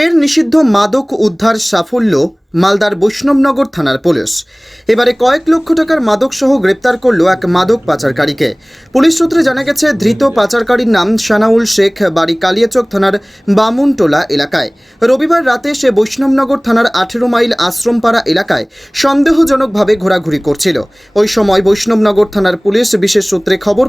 ফের নিষিদ্ধ মাদক উদ্ধার সাফল্য মালদার বৈষ্ণবনগর থানার পুলিশ। এবারে কয়েক লক্ষ টাকার মাদক সহ গ্রেপ্তার করল এক মাদক পাচারকারীকে। পুলিশ সূত্রে জানা গেছে, ধৃত পাচারকারীর নাম সানাউল শেখ, বাড়ি কালিয়াচক থানার বামুনটোলা এলাকায়। রবিবার রাতে সে বৈষ্ণবনগর থানার আঠেরো মাইল আশ্রমপাড়া এলাকায় সন্দেহজনকভাবে ঘোরাঘুরি করছিল। ওই সময় বৈষ্ণবনগর থানার পুলিশ বিশেষ সূত্রে খবর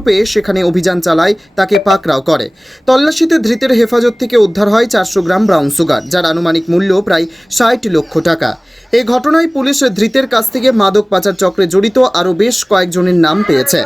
পেয়ে সেখানে অভিযান চালায়, তাকে পাকড়াও করে। তল্লাশিতে ধৃতের হেফাজত থেকে উদ্ধার হয় চারশো গ্রাম ব্রাউন সুগার, যার আনুমানিক মূল্য প্রায় ষাট লক্ষ টাকা। এই ঘটনায় পুলিশ ধৃতের কাছ থেকে মাদক পাচার চক্রে জড়িত আরও বেশ কয়েকজনের নাম পেয়েছে।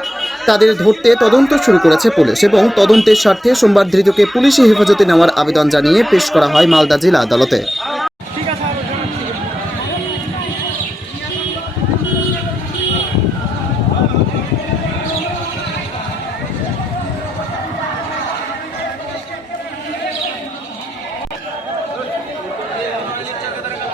তাদের ধরতে তদন্ত শুরু করেছে পুলিশ এবং তদন্তের স্বার্থে সোমবার ধৃতকে পুলিশি হেফাজতে নেওয়ার আবেদন জানিয়ে পেশ করা হয় মালদা জেলা আদালতে।